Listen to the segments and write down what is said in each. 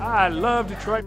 I love Detroit.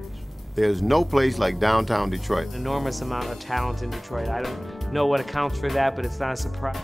There's no place like downtown Detroit. Enormous amount of talent in Detroit. I don't know what accounts for that, but it's not a surprise.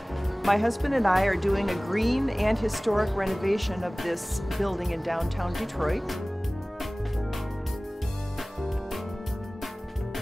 My husband and I are doing a green and historic renovation of this building in downtown Detroit.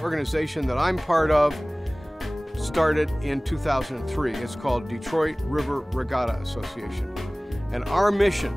Organization that I'm part of started in 2003. It's called Detroit River Regatta Association. And our mission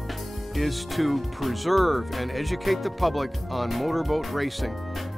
is to preserve and educate the public on motorboat racing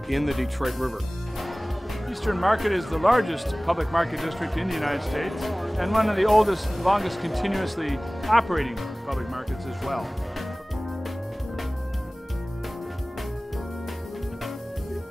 in the Detroit River. Eastern Market is the largest public market district in the United States and one of the oldest, longest continuously operating public markets as well.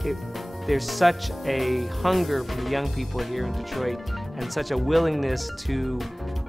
It, there's such a hunger from the young people here in Detroit and such a willingness to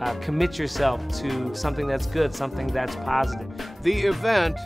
uh, commit yourself to something that's good, something that's positive. The event,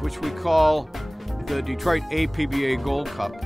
which we call the Detroit APBA Gold Cup,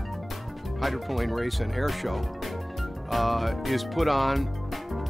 Hydroplane Race and Air Show, uh, is put on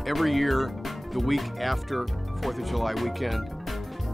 every year the week after 4th of July weekend.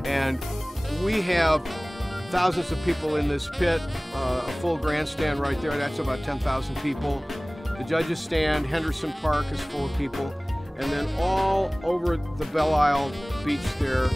And we have thousands of people in this pit, uh, a full grandstand right there, that's about 10,000 people. The judges stand, Henderson Park is full of people, and then all over the Belle Isle beach there,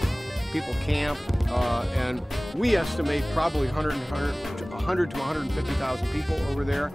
people camp, uh, and we estimate probably 100, 100, 100 to 150,000 people over there.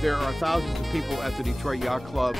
There are thousands of people at the Detroit Yacht Club.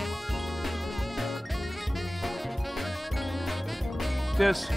This,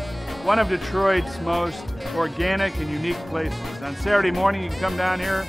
one of Detroit's most organic and unique places. On Saturday morning, you can come down here,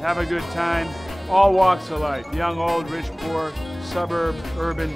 have a good time. All walks of life, young, old, rich, poor, suburb, urban.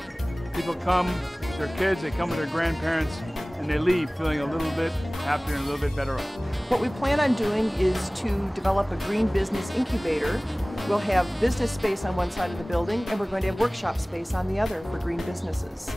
People come with their kids, they come with their grandparents, and they leave feeling a little bit happier and a little bit better off. What we plan on doing is to develop a green business incubator. We'll have business space on one side of the building, and we're going to have workshop space on the other for green businesses.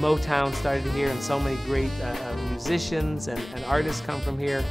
Motown started here, and so many great uh, uh, musicians and, and artists come from here.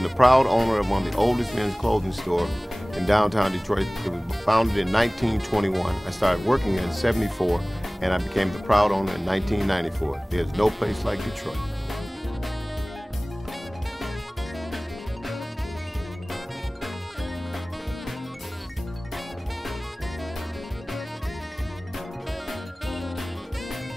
I'm the proud owner of one of the oldest men's clothing store in downtown Detroit. It was founded in 1921. I started working in 74 and I became the proud owner in 1994. There's no place like Detroit.